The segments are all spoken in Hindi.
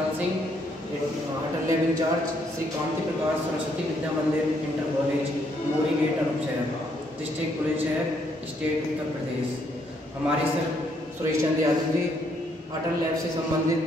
Yashpal Singh Atal lab incharge Shri Kanti Prakash Saraswati Vidya Mandir inter college Mori gate Anupshahr district Bulandshahr state Uttar Pradesh हमारे सर सुरेश चंद्र यादव जी अटल लैब से संबंधित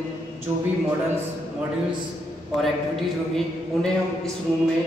जो भी मॉडल्स मॉड्यूल्स और एक्टिविटीज़ होंगी उन्हें हम इस रूम में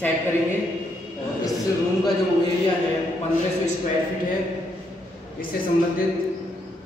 सेट करेंगे। इस रूम का जो एरिया है, पंद्रह सौ स्क्वायर फीट है। इससे संबंधित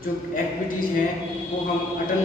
जो एक्टिविटीज़ हैं, वो हम अटल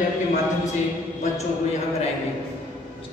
माध्यम से बच्चों को यहाँ कराएँगे।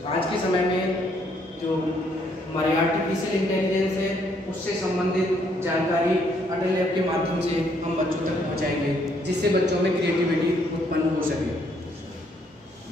आज के समय में जो हमारे आर्टिफिशियल इंटेलिजेंस है, उससे संबंधित जानकारी अटल लैब के माध्यम से हम बच्चों तक पहुँचाएँगे, जिससे बच्चों में क्रिएटिविटी उत्पन्न हो सके।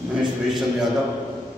मैं सुरेश चंद्र यादव,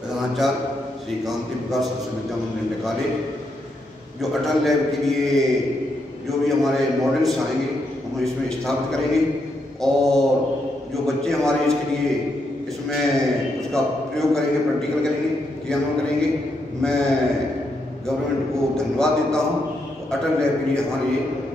प्रधानाचार्य श्री कांति प्रकाश सरस्वती विद्या मंदिर कॉलेज जो अटल लैब के लिए जो भी हमारे मॉडल्स आएँगे, हम इसमें स्थापित करेंगे और जो बच्चे हमारे इसके लिए इसमें उसका प्रयोग करेंगे प्रैक्टिकल करेंगे, क्रियान्वयन करेंगे। मैं गवर्नमेंट को धन्यवाद देता हूँ। अटल लैब के लिए हमारे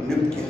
नियुक्त किया